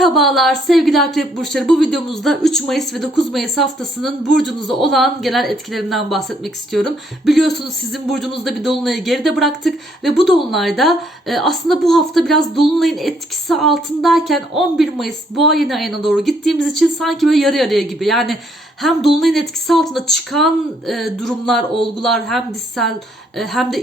Merhabalar sevgili akrep burçları. Bu videomuzda 3 Mayıs ve 9 Mayıs haftasının burcunuzda olan genel etkilerinden bahsetmek istiyorum. Biliyorsunuz sizin burcunuzda bir dolunayı geride bıraktık ve bu dolunayda e, aslında bu hafta biraz dolunayın etkisi altındayken 11 Mayıs boğa yeni ayına doğru gittiğimiz için sanki böyle yarı yarıya gibi. Yani hem dolunayın etkisi altında çıkan e, durumlar, olgular hem dişsel e, hem de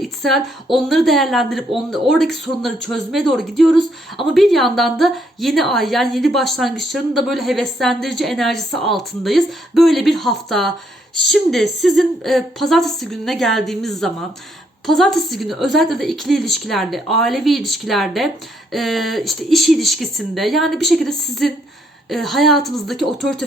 içsel onları değerlendirip on, oradaki sorunları çözmeye doğru gidiyoruz. Ama bir yandan da yeni ay yani yeni başlangıçların da böyle heveslendirici enerjisi altındayız. Böyle bir hafta. Şimdi sizin e, pazartesi gününe geldiğimiz zaman Pazartesi günü özellikle de ikili ilişkilerde, ailevi ilişkilerde, e, işte iş ilişkisinde yani bir şekilde sizin e, hayatınızdaki otorite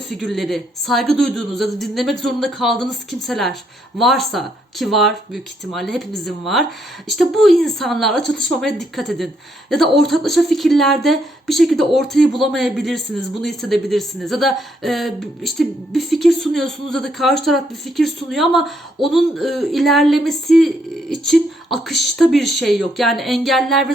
figürleri, saygı duyduğunuz ya da dinlemek zorunda kaldığınız kimseler varsa ki var büyük ihtimalle hepimizin var. İşte bu insanlarla çatışmamaya dikkat edin. Ya da ortaklaşa fikirlerde bir şekilde ortayı bulamayabilirsiniz. Bunu hissedebilirsiniz. Ya da e, işte bir fikir sunuyorsunuz ya da karşı taraf bir fikir sunuyor ama onun e, ilerlemesi için akışta bir şey yok. Yani engeller ve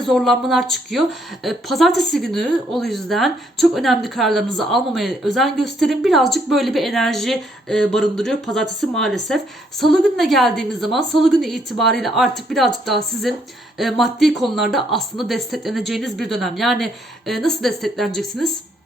zorlanmalar çıkıyor. E, pazartesi günü o yüzden çok önemli kararlarınızı almamaya özen gösterin. Birazcık böyle bir enerji e, barındırıyor pazartesi maalesef. Salı gününe geldiğimiz zaman salı günü itibariyle artık birazcık daha sizin e, maddi konularda aslında destekleneceğiniz bir dönem. Yani e, nasıl destekleneceksiniz?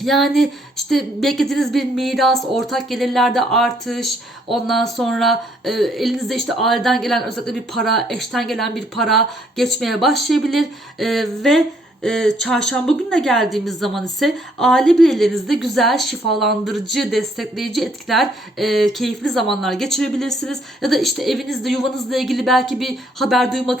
Yani işte beklediğiniz bir miras, ortak gelirlerde artış, ondan sonra e, elinizde işte aileden gelen özellikle bir para, eşten gelen bir para geçmeye başlayabilir e, ve e, çarşamba gününe geldiğimiz zaman ise aile bireylerinizde güzel şifalandırıcı, destekleyici etkiler, e, keyifli zamanlar geçirebilirsiniz. Ya da işte evinizde, yuvanızla ilgili belki bir haber duymak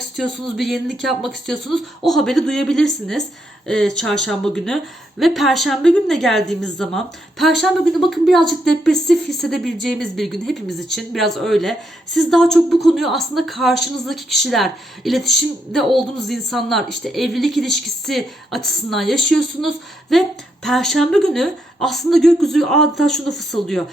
istiyorsunuz, bir yenilik yapmak istiyorsunuz. O haberi duyabilirsiniz e, çarşamba günü ve perşembe gününe geldiğimiz zaman perşembe günü bakın birazcık depresif hissedebileceğimiz bir gün hepimiz için biraz öyle. Siz daha çok bu konuyu aslında karşınızdaki kişiler, iletişimde olduğunuz insanlar, işte evlilik ilişkisi açısından yaşıyorsunuz ve perşembe günü aslında gökyüzü adeta şunu fısıldıyor.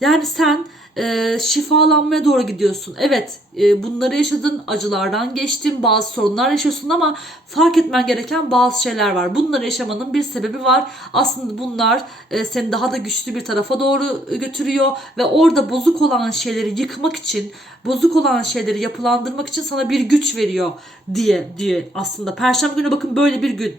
Yani sen e, şifalanmaya doğru gidiyorsun. Evet e, bunları yaşadın, acılardan geçtin, bazı sorunlar yaşıyorsun ama fark etmen gereken bazı şeyler var. Bunları yaşamanın bir sebebi var. Aslında bunlar e, seni daha da güçlü bir tarafa doğru götürüyor ve orada bozuk olan şeyleri yıkmak için, bozuk olan şeyleri yapılandırmak için sana bir güç veriyor diye diye aslında. Perşembe günü bakın böyle bir gün.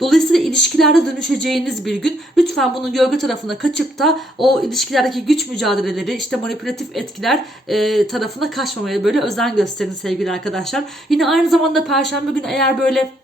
Dolayısıyla ilişkilerde dönüşeceğiniz bir gün. Lütfen bunun gölge tarafına kaçıp da o ilişkilerdeki güç mücadeleleri, işte manipülatif etkiler e, tarafına kaçmamaya böyle özen gösterin sevgili arkadaşlar. Yine aynı zamanda perşembe günü eğer böyle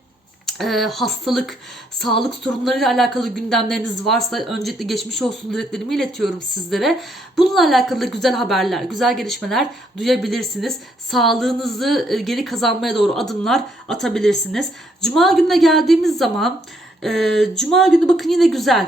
e, hastalık, sağlık sorunlarıyla alakalı gündemleriniz varsa öncelikle geçmiş olsun dileklerimi iletiyorum sizlere. Bununla alakalı güzel haberler, güzel gelişmeler duyabilirsiniz. Sağlığınızı e, geri kazanmaya doğru adımlar atabilirsiniz. Cuma gününe geldiğimiz zaman e, Cuma günü bakın yine güzel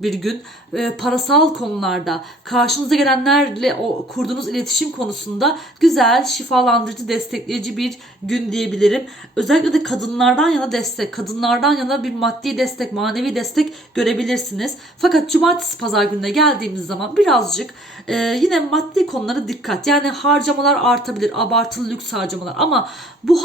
bir gün e, parasal konularda karşınıza gelenlerle o kurduğunuz iletişim konusunda güzel, şifalandırıcı, destekleyici bir gün diyebilirim. Özellikle de kadınlardan yana destek, kadınlardan yana bir maddi destek, manevi destek görebilirsiniz. Fakat cumartesi pazar gününe geldiğimiz zaman birazcık e, yine maddi konulara dikkat. Yani harcamalar artabilir, abartılı lüks harcamalar ama bu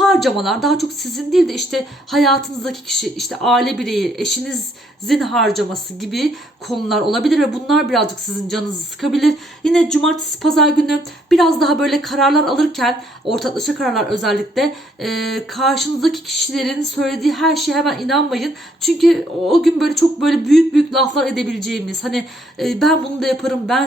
harcamalar daha çok sizin değil de işte hayatınızdaki kişi, işte aile bireyi, eşinizin harcaması gibi konular olabilir ve bunlar birazcık sizin canınızı sıkabilir. Yine cumartesi pazar günü biraz daha böyle kararlar alırken ortaklaşa kararlar özellikle e, karşınızdaki kişilerin söylediği her şeye hemen inanmayın. Çünkü o gün böyle çok böyle büyük büyük laflar edebileceğimiz hani e, ben bunu da yaparım ben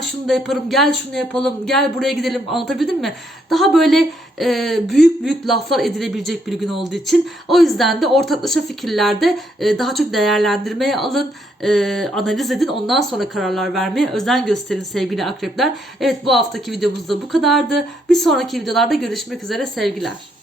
şunu da yaparım gel şunu yapalım gel buraya gidelim anlatabildim mi? Daha böyle e, büyük büyük laflar edilebilecek bir gün olduğu için o yüzden de ortaklaşa fikirlerde e, daha çok değerlendirmeye alın e, analiz edin ondan sonra kararlar vermeye özen gösterin sevgili akrepler. Evet bu haftaki videomuz da bu kadardı. Bir sonraki videolarda görüşmek üzere sevgiler.